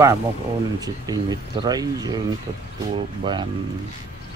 បាទបងប្អូនជាទីមេត្រីយើងទទួលបាន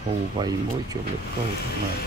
ហូវៃមួយជួបលោកកោតបាទ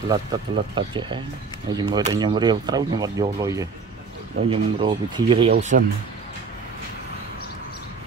ផ្លិតទឹកផ្លិតតាចេះហើយជាមួយតែខ្ញុំរាវត្រូវខ្ញុំអត់យកលុយទេដល់ខ្ញុំរកវិធីរាវសិន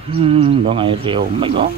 ហឹមដងឯរាវមិនបង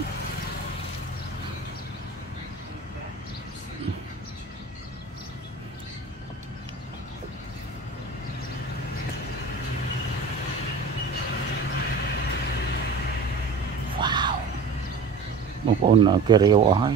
អូនគេរាវអស់ហើយ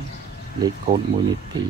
លេខកូដ1នាទី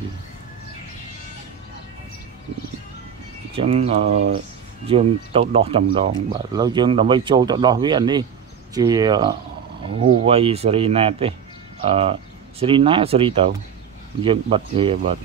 អញ្ចឹងយើងទៅដោះចម្ដងបាទឥឡូវយើងដើម្បីចូលទៅដោះវានេះជា Huawei Serena ទេអឺ Serena សេរីទៅយើងបិទវាបាទ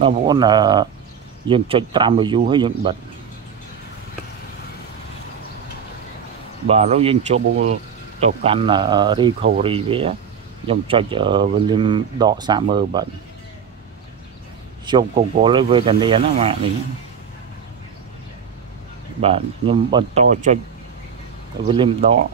បងប្អូនយើងចុចត្រាំ view ហើយយើងបិទ បាទឥឡូវយើងចូលទៅកាន់ recovery វាខ្ញុំចុច volume ដកសាកមើលបាទជុំកុងគោលវេទនាណាម៉ាក់នេះបាទខ្ញុំបន្តចុច volume ដក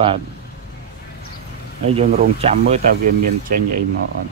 បាទហើយយើងរងចាំមើលតើវាមានចេញអីមកអត់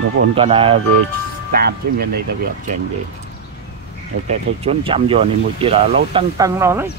បងប្អូនគាត់ថាវា start ជាមានន័យថាវាអត់ចេញទេតែតែធ្វើជនចាំយកនេះមួយទៀតឥឡូវតឹងតឹងដល់ហើយ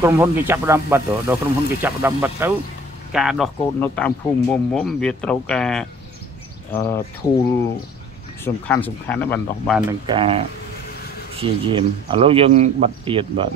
ក្រុមហ៊ុនគេចាប់ដើមបិទដល់ក្រុមហ៊ុនគេចាប់ដើមបិទទៅការដោះកូដនៅតាមភូមិមុំមុំវាត្រូវការអឺ tool សំខាន់សំខាន់ណាស់បានដោះបាននឹងការព្យាយាមឥឡូវយើងបិទទៀតបាទ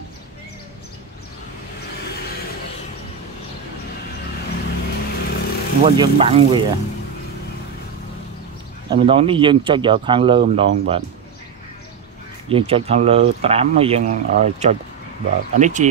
វិញយើងបាំងវា តែម្ដងនេះយើងចុចដល់ខាងលើម្ដងបាទយើងចុចខាងលើត្រាំហើយយើងចុចបាទអានេះជា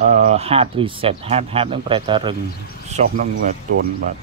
អឺ hard reset hard hard នឹងប្រែតែរឹងសោះនឹងវាទន់បាទ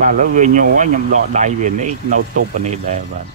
បាទឥឡូវវាញ័រខ្ញុំដកដៃវានេះនៅទប់នេះដែរបាទ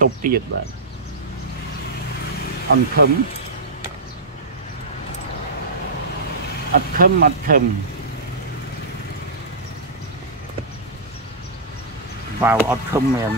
ទប់ទៀតបាទអន់ខឹមអត់ខឹមអត់ខឹម បាទអត់ខឹមមែន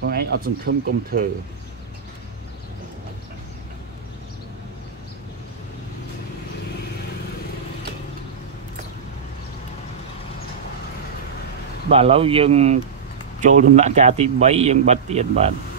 បងឯងអត់សង្ឃឹមកុំធ្វើបាទឥឡូវយើងចូលដំណាក់កាលទី3យើងបិទទៀតបាទ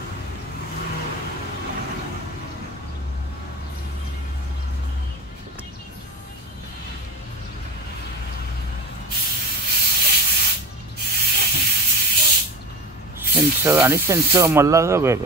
សេនស័រអានេះសេនស័រមកលើវិញ2 3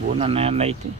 4អាណានៃទេ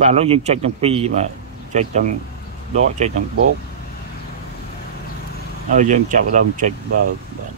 បាទឥឡូវយើងចុចទាំងពីរបាទចុចទាំងដកចុចទាំងបោកហើយយើងចាប់ដើមចុចបើកបាទ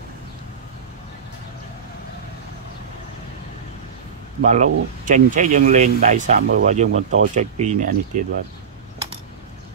បាទឥឡូវចេញចេះយើងលេងដៃសាកមើលបាទយើងបន្តចុច2នេះនេះទៀតបាទ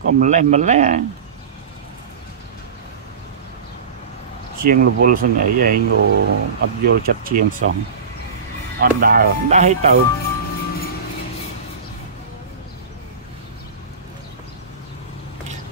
ក៏ម្លេះម្លេះ ជាងរវល់សឹងអីឯងអត់យល់ចិត្តជាងសោះអត់ដើរដើរឲ្យទៅ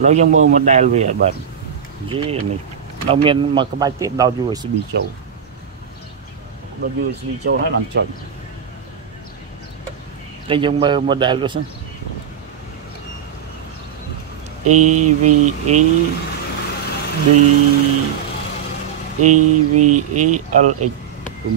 ឡើយយើងមើល model វាបាទយីនេះដល់មានមួយក្បាច់ទៀតដោត USB ចូលដោត USB ចូលហើយបានចុចតែយើងមើល model វាសិន EVE D EVELX 9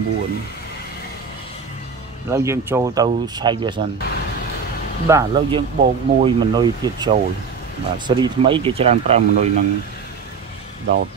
ឡើយយើងចូលទៅ site វាសិនបាទឥឡូវយើងបោកមួយមនុយទៀតចូលបាទស៊េរីថ្មីគេច្រើនប្រើមនុយនឹងដោត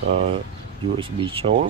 USB ចូល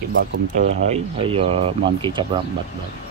គេបើកកុំព្យូទ័រហើយហើយបានគេចាប់រំបិទបាទ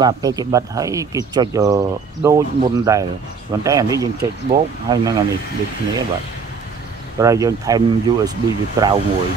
បាទពេលគេបិទហើយគេចុចដូចមុនដែរប៉ុន្តែអានេះយើងចុចបូកហើយនឹងអានេះដូចគ្នាបាទប្រហែលយើងថែម USB វាក្រៅមួយ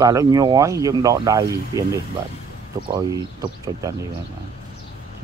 បាទឥឡូវញ័រយើងដកដៃវានេះបាទទុកឲ្យទុកចុចតានេះបាទ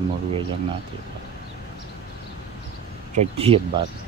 មកវាយ៉ាងណាទៀតបាទចុចទៀតបាទ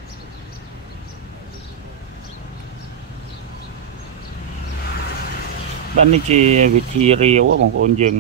បាទនេះជាវិធីរាវបងប្អូនយើង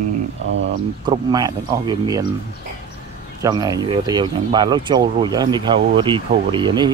គ្រប់ម៉ាកទាំងអស់វាមានចឹងឯងវារាវចឹងបាទលោកចូលរួចហើយនេះហៅ recovery នេះ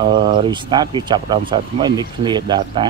អឺ restart គឺចាប់ដើមសារថ្មីនេះ clear data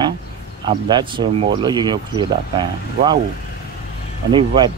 update server mode លើយើងយក clear data វ៉ាវអានេះ web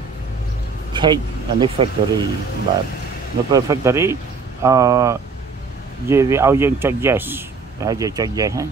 cake អានេះ factory បាទនៅពេល factory អឺនិយាយវាឲ្យយើងចុច yes ហើយយើងចុច yes ហ្នឹង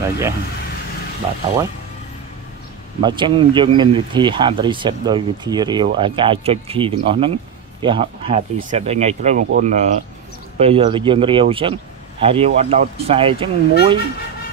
បាទយ៉ាងបាទទៅហើយមកចឹងយើងមានវិធី hard reset ដោយវិធីរាវឲ្យការចុច key ទាំងអស់ហ្នឹងគេ hard reset ឲ្យថ្ងៃក្រោយបងប្អូនពេលយើងរាវអញ្ចឹងហើយរាវអត់ដោតខ្សែអញ្ចឹងមួយ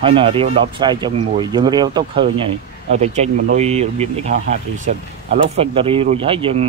ហើយនៅរាវដោតខ្សែអញ្ចឹងមួយយើងរាវទៅឃើញហើយឲ្យតែចេញមនុយរបៀបនេះហៅ hard reset ឥឡូវ factory រួចហើយយើង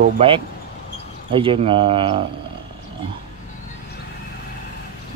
go back ហើយយើង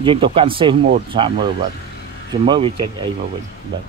យើងទៅកាន់ save mode ឆាកមើលបាទជាមើលវាចេញអីមកវិញបាទ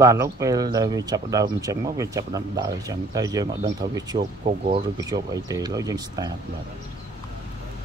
បាទលោកពេលដែលវាចាប់ដើមអញ្ចឹងមកវាចាប់ដើមដើរអញ្ចឹងតែយើងអត់ដឹងថាវាជួប Google ឬក៏ជួបអីទេឥឡូវយើង start បាទ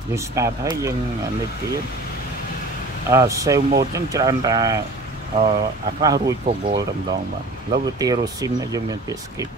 យើង start ហើយយើងនេះទៀតអឺ save mode អញ្ចឹងច្រើនតាអឺអាខ្លះរួច Google តែម្ដងបាទឥឡូវវាទារ SIM យើងមានពាក្យ skip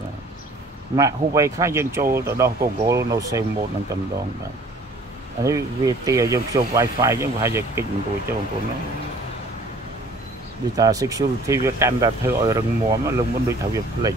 បាទម៉ាក់ Huawei ខ្លះយើងចូលទៅដោះ Google នៅ save mode នឹងតែម្ដងបាទ អានេះវាទាយើងភ្ជាប់ Wi-Fi អញ្ចឹងប្រហែលជាគិតមិនរួចទេបងប្អូនណាដូចថា security វាកាន់តែធ្វើឲ្យរឹងមាំលើមុនដូចថាវាផ្លិច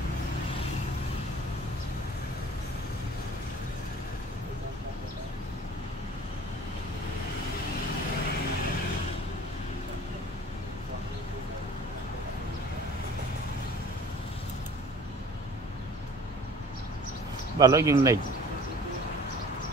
បាទឥឡូវយើងនិច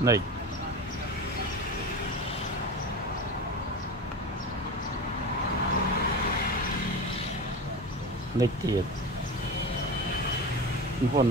និច នេះទៀតបង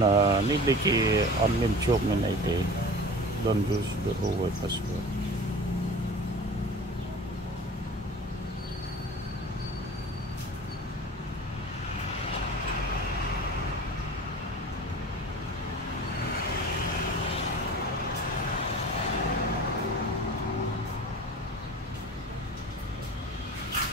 នេះដូចជាអត់មានជួបមានអីទេ don't use the Huawei password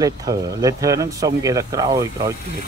letter letter ហ្នឹងសុំគេថាក្រោយក្រោយទៀត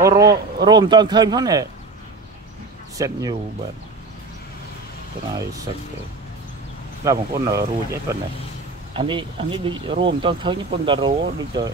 អូររមិនតឃើញផងនេះ set new បាទត្រៃសឹកបាទបងប្អូនរួចហើយប៉ុណ្ណេះអានេះអានេះដូចរមិនតឃើញពឹងតែរដូចទៅ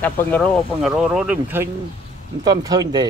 តែពឹងរពឹងររដូចមិនឃើញមិនតឃើញទេ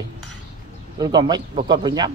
ឬក៏មិនបើគាត់ប្រញាប់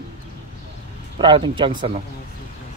ប្រើទាំងចឹងសិន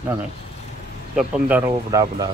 ហ្នឹងហើយទៅពឹងតារោបដៅបដៅ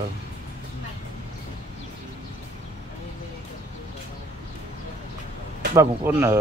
បាទបងប្អូនអឺ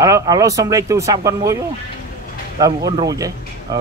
ឥឡូវឥឡូវសុំលេខទូរស័ព្ទគាត់មួយបាទបងប្អូនរួចហីអឺ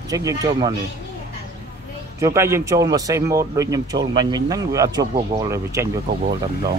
អញ្ចឹងយើងចូលមកនេះ ជួនកាលយើងចូលមក save mode ដូចខ្ញុំចូលបាញ់វិញហ្នឹងវាអត់ជាប់ Google ទេវាចេញវា Google តែម្ដង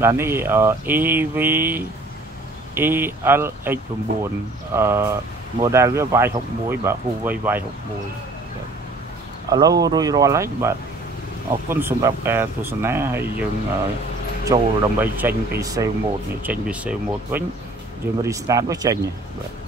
បាទនេះ EV ELX 9 អឺ model វា Y61 បាទ Huawei Y61 ឥឡូវរួចរាល់ហើយបាទអរគុណសម្រាប់ការទស្សនាហើយយើងចូលដើម្បីចេញពី save mode នេះចេញពី save mode វិញយើង restart មកចេញបាទ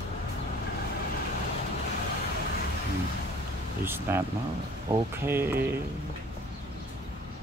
restart មកអូខេ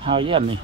ហើយអានេះ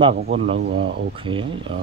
បាទបងប្អូនឥឡូវអូខេហើយអឺ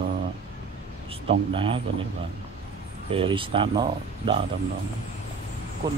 ស្តង់ដាក៏នេះបាទពេល restart មកដល់តែម្ដងគុណ